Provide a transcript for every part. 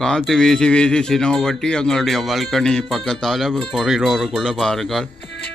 காற்று வீசி வீசி சினோ வட்டி எங்களுடைய வல்கனி பக்கத்தால் கொரிடோருக்குள்ளே பாருங்கள்.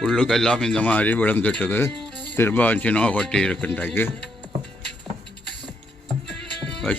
உள்ளுக்கெல்லாம் இந்த மாதிரி விழுந்துட்டுது. திரும்ப சினோ கொட்டி இருக்குன்றைக்கு.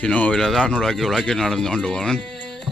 சினோவில் தான் உலக்கி உலக்கி நடந்து கொண்டு போனேன்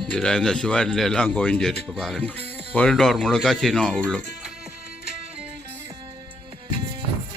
இதில் இந்த சுவரில் எல்லாம் கோயிஞ்சு இருக்கு பாருங்க. கொரிடோர் முழுக்க சினோ உள்ளுக்கு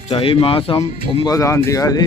தை மாதம் ஒன்பதாம் தேதி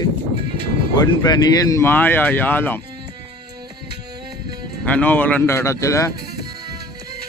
வெண்பனியின் மாயா யாலம் நோவலன்ற இடத்துல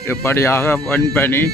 இப்படியாக வெண்பனி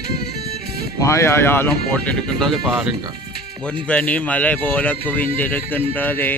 மாயாயாலும் போட்டிருக்கின்றது பாருங்கள் முன்பனி மலை போல குவிந்திருக்கின்றதே.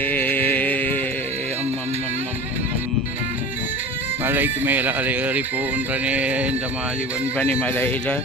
மலைக்கு மேலே ஏறி போகின்றனே. இந்த மாதிரி வெண்பனி மலையில்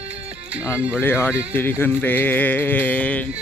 நான் விளையாடி திரிகின்றேன்.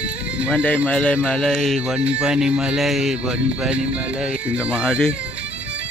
மலை மலை மலை வெண்பனி மலை வெண்பனி மலை. இந்த மாதிரி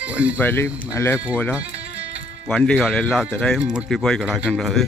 வெண்பனி மலை போல வண்டிகள் எல்லாத்திலையும் முட்டி போய் கிடக்கின்றது.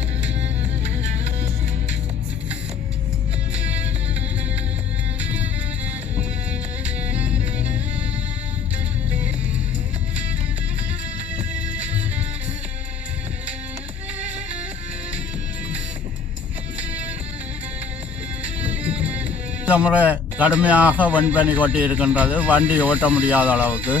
முறை கடுமையாக வன்பனி கொட்டி இருக்கின்றது வண்டி ஓட்ட முடியாத அளவுக்கு.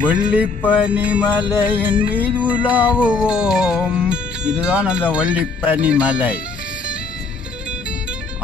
வெள்ளிப்பனிமலையின் மீது உலாவுவோம். இதுதான் அந்த வள்ளிப்பனி மலை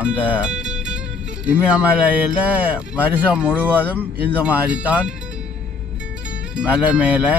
அந்த இமயமலையில் வருஷம் முழுவதும் இந்த மாதிரி தான் மலை மேலே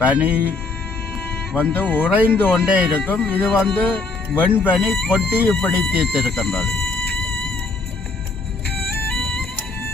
பனி வந்து உறைந்து கொண்டே இருக்கும். இது வந்து வெண்பனி கொட்டி இப்படி தீர்த்திருக்கின்றது.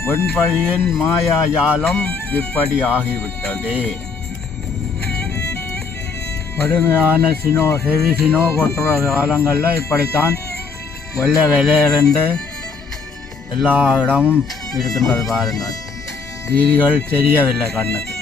வெண்பனியின் மாயாஜாலம் இப்படி ஆகிவிட்டது. கடுமையான சினோ ஹெவி சினோ கொட்டுற காலங்களில் இப்படித்தான் வெள்ளை வெளியிருந்து எல்லா இடமும் இருக்கின்றது பாருங்கள். வீதிகள் தெரியவில்லை கண்ணுக்கு.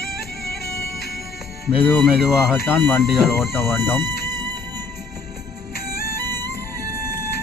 மெது மெதுவாகத்தான் வண்டிகள் ஓட்ட வேண்டும்.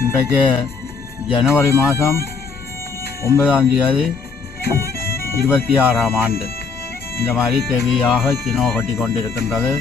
இன்றைக்கு ஜனவரி மாதம் ஒன்பதாம் தேதி இருபத்தி ஆறாம் ஆண்டு. இந்த மாதிரி தெவியாக சினோ கட்டி கொண்டிருக்கின்றது.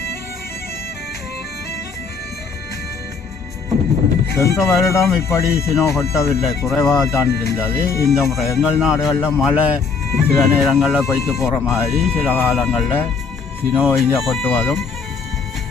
சென்ற வருடம் இப்படி சினோ கொட்டவில்லை. குறைவாகத்தான் இருந்தது. இந்த முறை எங்கள் நாடுகளில் மழை சில நேரங்களில் பொய்த்து போகிற மாதிரி சில காலங்களில் சினோ இங்கே கொட்டுவதும்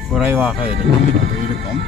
குறைவாக இருக்கும் இருக்கும்.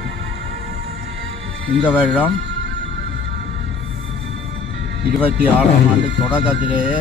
இந்த வருடம் இருபத்தி ஆறாம் ஆண்டு தொடக்கத்திலேயே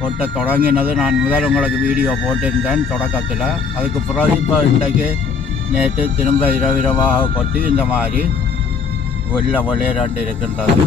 கொட்ட தொடங்கினது. நான் முதல் உங்களுக்கு வீடியோ போட்டிருந்தேன் தொடக்கத்தில். அதுக்கு பிறகு இப்போ இன்றைக்கு நேற்று திரும்ப இரவிரவாக கொட்டி இந்த மாதிரி வெள்ள விளையாண்டு இருக்கின்றது.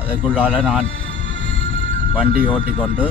அதுக்குள்ளால நான் வண்டி ஓட்டிக்கொண்டு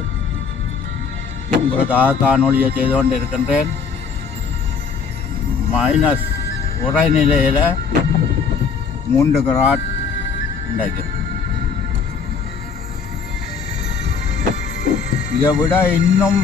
உங்களுக்காக காணொலியை செய்து கொண்டு இருக்கின்றேன் மைனஸ் உரைநிலையில் மூன்று கிராட் இன்றைக்கு இதை விட இன்னும்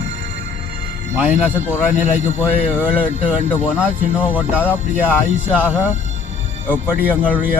மைனஸுக்கு உரைநிலைக்கு போய் ஏழு எட்டு ரெண்டு போனால் சின்ன கொட்டாத அப்படியே ஐஸாக எப்படி எங்களுடைய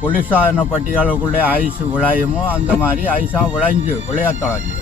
குளிர்சாதன பட்டிகளுக்குள்ளே ஐஸ் விளையுமோ அந்த மாதிரி ஐஸாக விளைஞ்சு விளைய தொடங்கி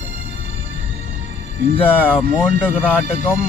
இந்த மூன்று கிராட்டுக்கும்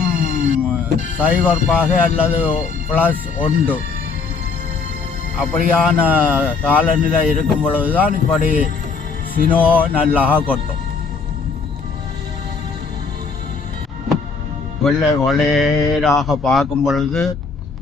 சைபர் பாகை அல்லது ப்ளஸ் ஒன்று. அப்படியான காலநிலை இருக்கும் பொழுது தான் இப்படி சினோ நல்லாக கொட்டும். வெள்ளை ஒளேராக பார்க்கும் பொழுது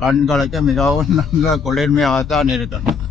கண்களுக்கு மிகவும் நல்ல குளிர்மையாகத்தான் இருக்கணும்.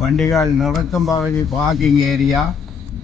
வண்டிகள் நிறுத்தும் பகுதி பார்க்கிங் ஏரியா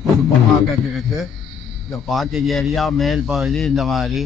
சூப்பர் மார்க்கெட் இருக்கு. இந்த பார்க்கிங் ஏரியா மேல் பகுதி இந்த மாதிரி.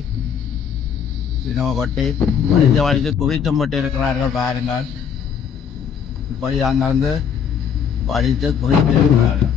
சினோகொட்டி வலித்து வலித்து குவித்தும் போட்டு இருக்கிறார்கள் பாருங்கள். இப்படி அங்கிருந்து வலித்து குவித்து இருக்கிறார்கள்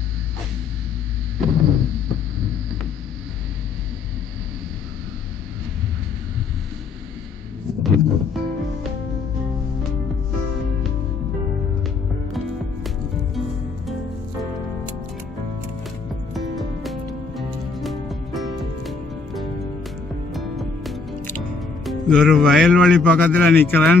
இது ஒரு வயல்வெளி பக்கத்தில் நிற்கிறேன்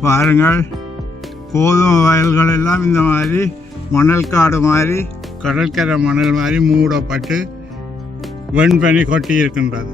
பாருங்கள் கோதுமை வயல்கள் எல்லாம் இந்த மாதிரி மணல் காடு மாதிரி கடற்கரை மணல் மாதிரி மூடப்பட்டு வெண்பனி கொட்டி இருக்கின்றது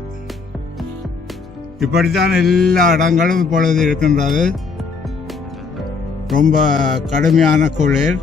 இப்படித்தான் எல்லா இடங்களும் இப்பொழுது இருக்கின்றது ரொம்ப கடுமையான குளிர்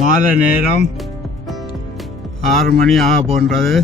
மாலை நேரம் ஆறு மணி ஆக போன்றது.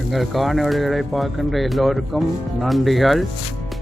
எங்கள் காணொளிகளை பார்க்கின்ற எல்லோருக்கும் நன்றிகள்.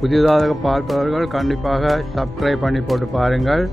புதிதாக பார்ப்பவர்கள் கண்டிப்பாக சப்ஸ்கிரைப் பண்ணி போட்டு பாருங்கள்.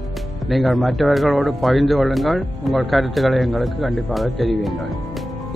நீங்கள் மற்றவர்களோடு பகிர்ந்து கொள்ளுங்கள். உங்கள் கருத்துக்களை எங்களுக்கு கண்டிப்பாக தெரிவிங்கள்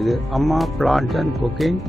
இது அம்மா பிளான்ஸ் அண்ட் குக்கிங்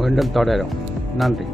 மீண்டும் தொடரும். நன்றி.